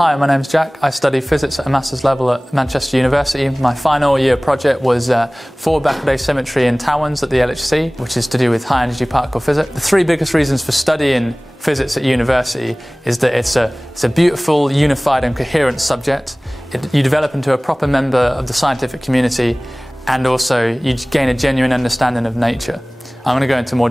Hi, my name's Jack. I study physics at a master's level at Manchester University. My final year project was uh, forward backward symmetry in taus at the LHC, which is to do with high energy particle physics. The three biggest reasons for studying physics at university is that it's a, it's a beautiful, unified, and coherent subject. It, you develop into a proper member of the scientific community, and also you gain a genuine understanding of nature. I'm going to go into more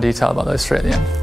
detail about those three at the end.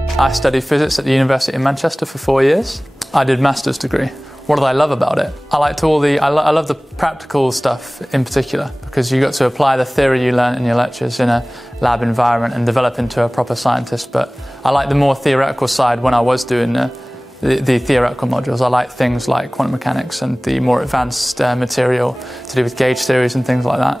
I studied physics at the University of Manchester for four years. I did master's degree. What did I love about it? I liked all the, I, lo- I love the practical stuff in particular because you got to apply the theory you learned in your lectures in a lab environment and develop into a proper scientist. But I like the more theoretical side when I was doing the, the, the theoretical modules. I like things like quantum mechanics and the more advanced uh, material to do with gauge theories and things like that,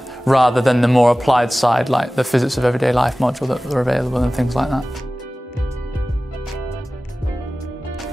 rather than the more applied side like the physics of everyday life module that are available and things like that.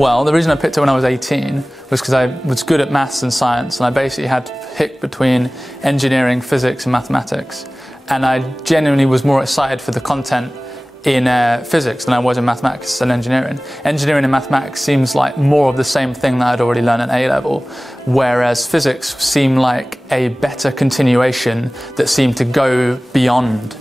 Well, the reason I picked it when I was 18 was because I was good at maths and science, and I basically had to pick between engineering, physics, and mathematics. And I genuinely was more excited for the content in uh, physics than I was in mathematics and engineering. Engineering and mathematics seems like more of the same thing that I'd already learned at A level, whereas physics seemed like a better continuation that seemed to go beyond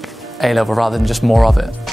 A level rather than just more of it.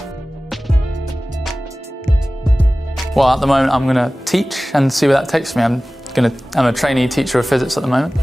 Well, at the moment, I'm going to teach and see where that takes me. I'm going to. I'm a trainee teacher of physics at the moment.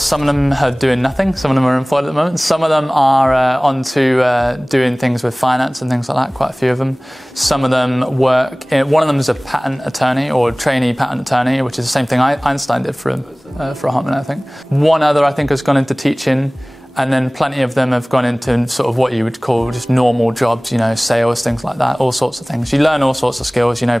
Some of them are doing nothing. Some of them are employed at the moment. Some of them are uh, onto uh, doing things with finance and things like that. Quite a few of them. Some of them work. In, one of them is a patent attorney or trainee patent attorney, which is the same thing Einstein did for uh, for a hot minute, I think. One other, I think, has gone into teaching and then plenty of them have gone into sort of what you would call just normal jobs, you know, sales, things like that, all sorts of things. You learn all sorts of skills, you know,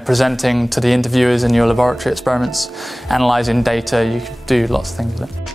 presenting to the interviewers in your laboratory experiments, analysing data, you can do lots of things with it.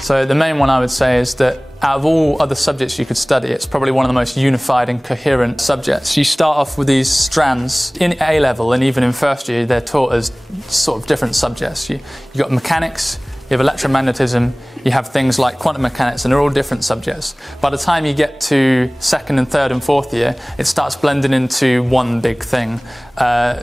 So the main one I would say is that out of all other subjects you could study, it's probably one of the most unified and coherent subjects. You start off with these strands in A level, and even in first year, they're taught as sort of different subjects. You, you've got mechanics, you have electromagnetism, you have things like quantum mechanics, and they're all different subjects. By the time you get to second and third and fourth year, it starts blending into one big thing. Uh,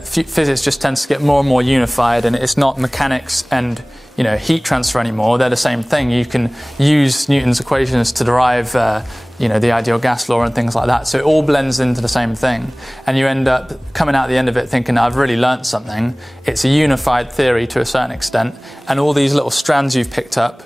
physics just tends to get more and more unified, and it's not mechanics and you know, heat transfer anymore. They're the same thing. You can use Newton's equations to derive, uh, you know, the ideal gas law and things like that. So it all blends into the same thing, and you end up coming out the end of it thinking, "I've really learnt something." It's a unified theory to a certain extent, and all these little strands you've picked up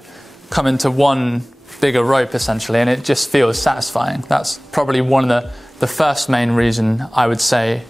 come into one bigger rope essentially, and it just feels satisfying. That's probably one of the the first main reason I would say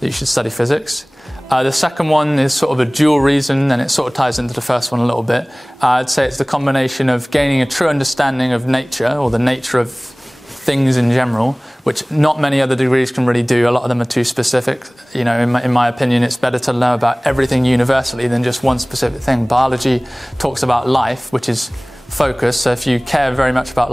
that you should study physics. Uh, the second one is sort of a dual reason, and it sort of ties into the first one a little bit. Uh, I'd say it's the combination of gaining a true understanding of nature, or the nature of things in general, which not many other degrees can really do. A lot of them are too specific. You know, in my, in my opinion, it's better to know about everything universally than just one specific thing. Biology talks about life, which is focus. So if you care very much about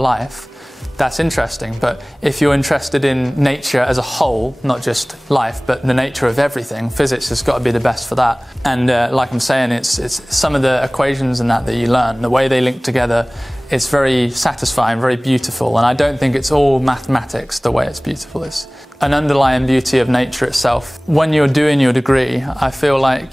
life, that's interesting. But if you're interested in nature as a whole, not just life, but the nature of everything, physics has got to be the best for that. And uh, like I'm saying, it's, it's some of the equations and that that you learn, the way they link together, it's very satisfying, very beautiful. And I don't think it's all mathematics the way it's beautiful is. An underlying beauty of nature itself. When you're doing your degree, I feel like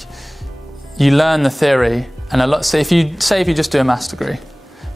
you learn the theory, and a lot. Say if you say if you just do a maths degree,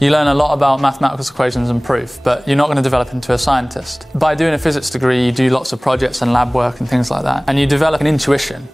you learn a lot about mathematical equations and proof, but you're not going to develop into a scientist. By doing a physics degree, you do lots of projects and lab work and things like that, and you develop an intuition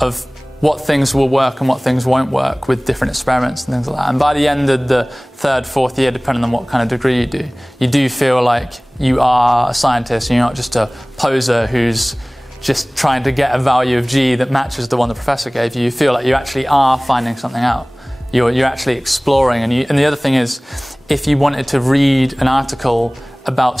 of what things will work and what things won't work with different experiments and things like that. And by the end of the third, fourth year, depending on what kind of degree you do, you do feel like you are a scientist and you're not just a poser who's just trying to get a value of G that matches the one the professor gave you. You feel like you actually are finding something out you're, you're actually exploring. And, you, and the other thing is, if you wanted to read an article about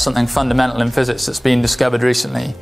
something fundamental in physics that's been discovered recently,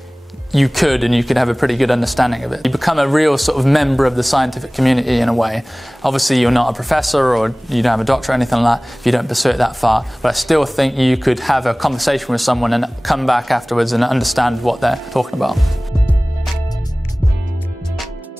you could and you could have a pretty good understanding of it. You become a real sort of member of the scientific community in a way. Obviously, you're not a professor or you don't have a doctor or anything like that if you don't pursue it that far, but I still think you could have a conversation with someone and come back afterwards and understand what they're talking about.